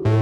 Merhaba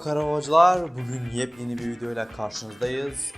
karavacılar. Bugün yepyeni bir videoyla karşınızdayız.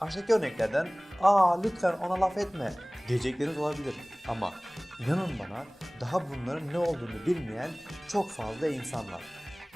Aşağıdaki örneklerden ''Aa lütfen ona laf etme'' diyecekleriniz olabilir. Ama inanın bana daha bunların ne olduğunu bilmeyen çok fazla insan var.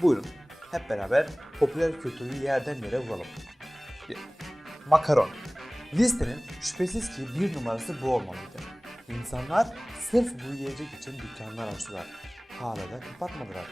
Buyurun hep beraber popüler kültürü yerden yere vuralım. Makaron. Listenin şüphesiz ki bir numarası bu olmalıydı. İnsanlar sırf bu yiyecek için dükkanlar açtılar. Hala da kapatmadılar.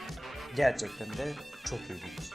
Gerçekten de çok ilginç.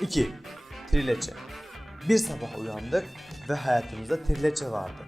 2. Trileçe. Bir sabah uyandık ve hayatımızda trileçe vardı.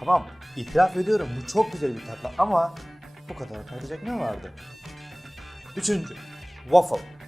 Tamam, itiraf ediyorum bu çok güzel bir tatlı ama bu kadar kaydedecek ne vardı? Üçüncü, waffle.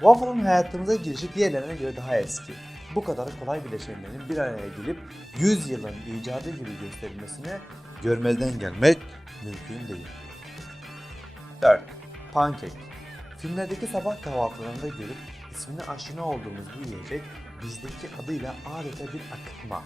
Waffle'ın hayatımıza girişi diğerlerine göre daha eski. Bu kadar kolay bileşenlerin bir araya gelip 100 yılın icadı gibi gösterilmesine görmezden gelmek mümkün değil. 4. Pancake. Filmlerdeki sabah kahvaltılarında görüp ismine aşina olduğumuz bu yiyecek bizdeki adıyla adeta bir akıtma.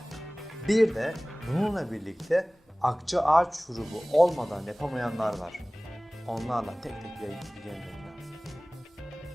Bir de bununla birlikte akça ağaç şurubu olmadan yapamayanlar var. Onlarla tek tek ilgilenmek lazım.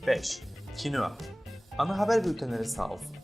5. Kinoa. Ana haber bültenleri sağ olsun.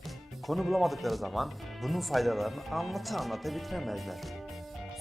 Konu bulamadıkları zaman bunun faydalarını anlata anlata bitiremezler.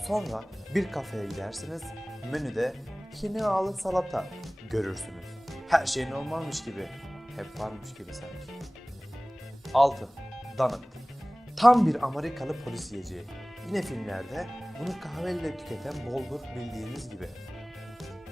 Sonra bir kafeye gidersiniz, menüde kinoalı salata görürsünüz. Her şey normalmiş gibi, hep varmış gibi sanki. 6. Donut. Tam bir Amerikalı polis yiyeceği. Yine filmlerde bunu kahveyle tüketen boldur bildiğiniz gibi.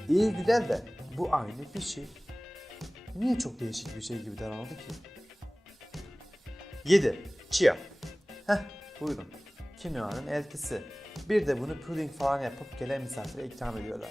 İyi güzel de bu aynı bir şey. Niye çok değişik bir şey gibi davranıldı ki? 7. Chia. Heh buyurun. Kinoa'nın eltisi. Bir de bunu puding falan yapıp gelen misafire ikram ediyorlar.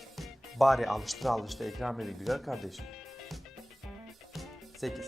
Bari alıştıra alıştıra ikram güzel kardeşim. 8.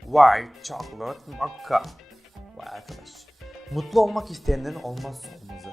White chocolate mocha. Vay arkadaş. Mutlu olmak isteyenlerin olmazsa olmazı.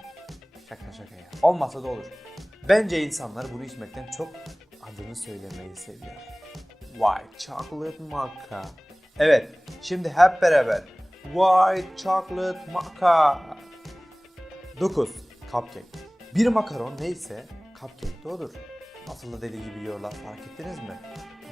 Şaka şaka ya. Olmasa da olur. Bence insanlar bunu içmekten çok adını söylemeyi seviyor. White chocolate mocha. Evet, şimdi hep beraber. White chocolate mocha. 9. Cupcake. Bir makaron neyse cupcake de odur. Nasıl da deli gibi yiyorlar fark ettiniz mi?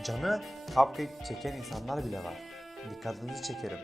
Canı cupcake çeken insanlar bile var. Dikkatinizi çekerim.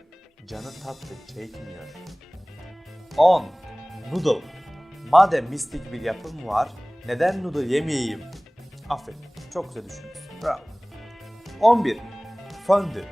Canı tatlı çekmiyor. 10. Noodle. Madem mistik bir yapım var, neden noodle yemeyeyim? Aferin, çok güzel düşünmüşsün. Bravo. 11. Fondü.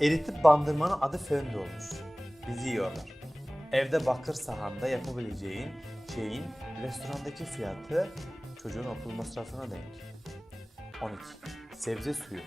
Eritip bandırmanın adı fondü olmuş. Bizi yiyorlar. Evde bakır sahanda yapabileceğin şeyin restorandaki fiyatı çocuğun okul masrafına denk. 12. Sebze suyu.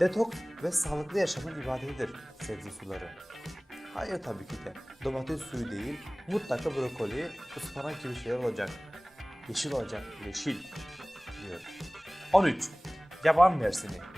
Detoks ve sağlıklı yaşamın ibadetidir sebze suları. Hayır tabii ki de. Domates suyu değil, mutlaka brokoli, ıspanak gibi şeyler olacak. Yeşil olacak, yeşil diyor. 13. Yaban mersini.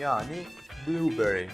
Yani blueberry.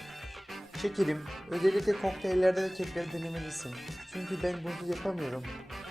Şekerim, özellikle kokteyllerde ve kekleri denemelisin. Çünkü ben bunu yapamıyorum.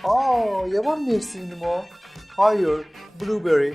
Aa, yaban mersini mi o? Hayır, blueberry.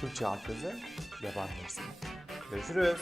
Türkçe altyazı, yaban mersini. Görüşürüz.